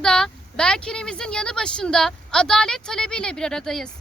noktada Berkin'imizin yanı başında adalet talebiyle bir aradayız.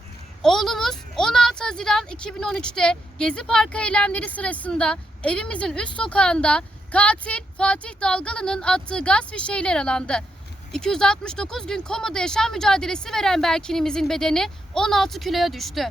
Oğlumuz 16 Haziran 2013'te Gezi Parkı eylemleri sırasında evimizin üst sokağında katil Fatih Dalgalı'nın attığı gaz fişeğiyle yaralandı. 269 gün komada yaşam mücadelesi veren Berkin'imizin bedeni 16 kiloya düştü.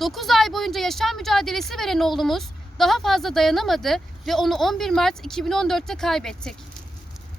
9 ay boyunca yaşam mücadelesi veren oğlumuz daha fazla dayanamadı ve onu 11 Mart 2014'te kaybettik.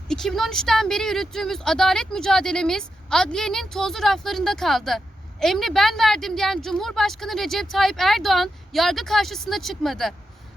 2013'ten beri yürüttüğümüz adalet mücadelemiz adliyenin tozlu raflarında kaldı. Emri ben verdim diyen Cumhurbaşkanı Recep Tayyip Erdoğan yargı karşısına çıkmadı.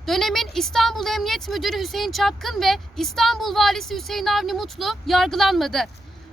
Dönemin İstanbul Emniyet Müdürü Hüseyin Çapkın ve İstanbul Valisi Hüseyin Avni Mutlu yargılanmadı.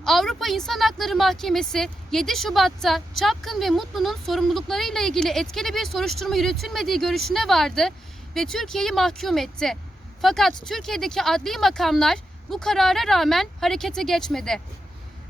Avrupa İnsan Hakları Mahkemesi 7 Şubat'ta Çapkın ve Mutlu'nun sorumluluklarıyla ilgili etkili bir soruşturma yürütülmediği görüşüne vardı ve Türkiye'yi mahkum etti. Fakat Türkiye'deki adli makamlar bu karara rağmen harekete geçmedi.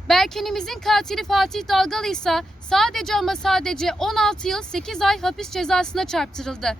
Berkin'imizin katili Fatih Dalgalı ise sadece ama sadece 16 yıl 8 ay hapis cezasına çarptırıldı.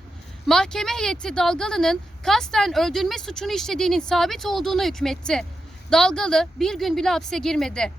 Mahkeme heyeti Dalgalı'nın kasten öldürme suçunu işlediğinin sabit olduğuna hükmetti. Dalgalı bir gün bile hapse girmedi.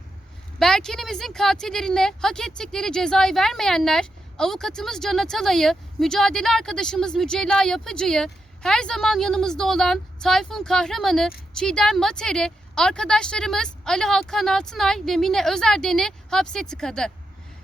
Berkin'imizin katillerine hak ettikleri cezayı vermeyenler avukatımız Can Atalay'ı, mücadele arkadaşımız Mücella Yapıcı'yı, her zaman yanımızda olan Tayfun Kahraman'ı, Çiğdem Mater'i, arkadaşlarımız Ali Halkan Altınay ve Mine Özerden'i hapse tıkadı.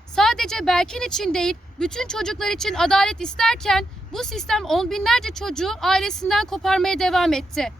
Sadece Berkin için değil, bütün çocuklar için adalet isterken bu sistem on binlerce çocuğu ailesinden koparmaya devam etti.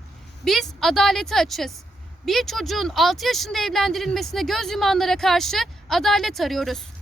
Biz adaleti açız. Bir çocuğun 6 yaşında evlendirilmesine göz yumanlara karşı adalet arıyoruz.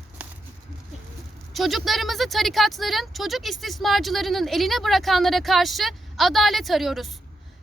Çocuklarımızı tarikatların, çocuk istismarcılarının eline bırakanlara karşı adalet arıyoruz.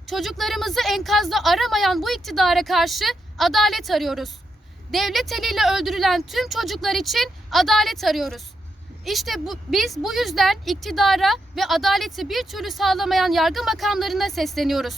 Çocuklarımızı enkazda aramayan bu iktidara karşı adalet arıyoruz. Devlet eliyle öldürülen tüm çocuklar için adalet arıyoruz. İşte bu, biz bu yüzden iktidara ve adaleti bir türlü sağlamayan yargı makamlarına sesleniyoruz.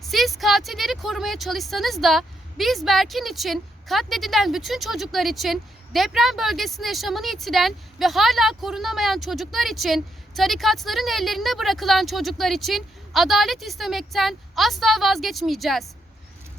Siz katilleri korumaya çalışsanız da biz Berkin için, katledilen bütün çocuklar için, deprem bölgesinde yaşamını yitiren ve hala korunamayan çocuklar için, tarikatların ellerine bırakılan çocuklar için adalet istemekten asla vazgeçmeyeceğiz.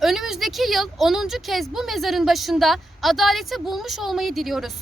Önümüzdeki yıl 10. kez bu mezarın başında adaleti bulmuş olmayı diliyoruz.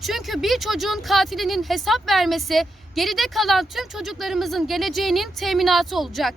Çünkü bir çocuğun katilinin hesap vermesi geride kalan tüm çocuklarımızın geleceğinin teminatı olacak.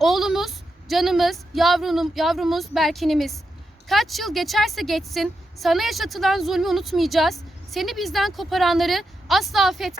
Oğlumuz, canımız, yavrunum, yavrumuz, Berkin'imiz. Kaç yıl geçerse geçsin sana yaşatılan zulmü unutmayacağız. Seni bizden koparanları asla affet.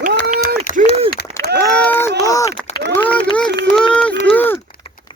Berkin Erman ölümsüzdür.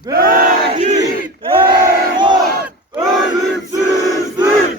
Berkin Erman ölümsüzdür.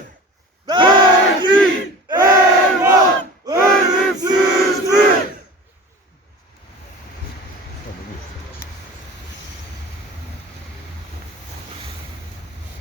Berkin Erman ölümsüzdür.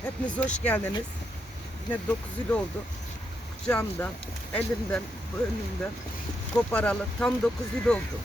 Hepiniz hoş geldiniz. Yine 9 yıl oldu. Kucağımdan, elimden, önümden koparalı tam 9 yıl oldu.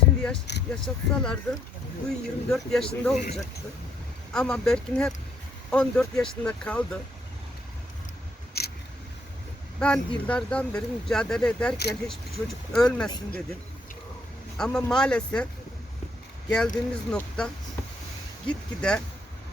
Şimdi yaş, yaşatsalardı bu 24 yaşında olacaktı. Ama Berkin hep 14 yaşında kaldı. Ben yıllardan beri mücadele ederken hiçbir çocuk ölmesin dedim. Ama maalesef geldiğimiz nokta gitgide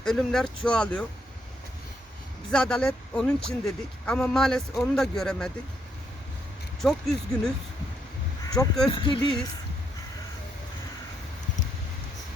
ölümler çoğalıyor. Biz adalet onun için dedik ama maalesef onu da göremedik. Çok üzgünüz. Çok öfkeliyiz.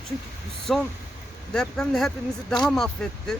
Çünkü son depremde hepimizi daha mahvetti.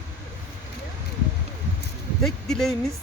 Tek dileğimiz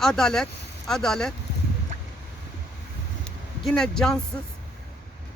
adalet, adalet. Yine cansız.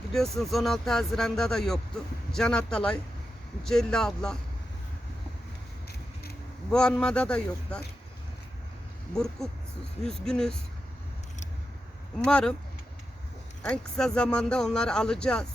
Biliyorsunuz 16 Haziran'da da yoktu. Can Atalay, Cella abla, bu anmada da yoklar. Burkutsuz, üzgünüz. Umarım en kısa zamanda onları alacağız.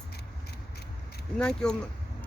İnan ki on,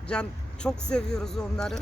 can çok seviyoruz onları.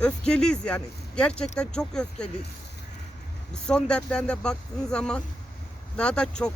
Öfkeliyiz yani. Gerçekten çok öfkeliyiz. Bu son depremde baktığın zaman daha da çok.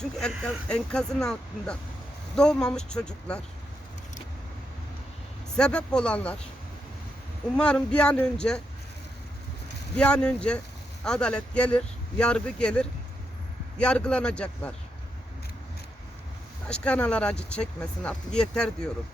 Çünkü enkaz, enkazın altında doğmamış çocuklar. Sebep olanlar. Umarım bir an önce bir an önce adalet gelir, yargı gelir, yargılanacaklar. Başka analar acı çekmesin artık yeter diyorum.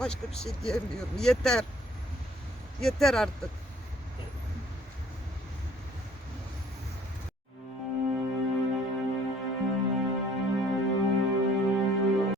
Başka bir şey diyemiyorum. Yeter. Yeter artık.